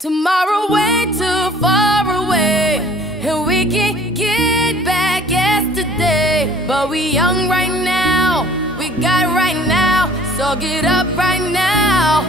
Tomorrow way too far away, and we can get back yesterday. But we young right now, we got right now, so get up right now.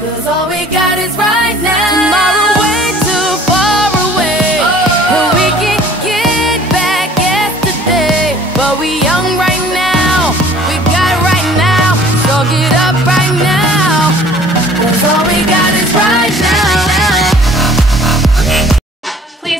Cause all we got is right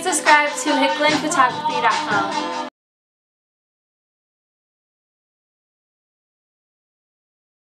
subscribe to hicklinphotography.com.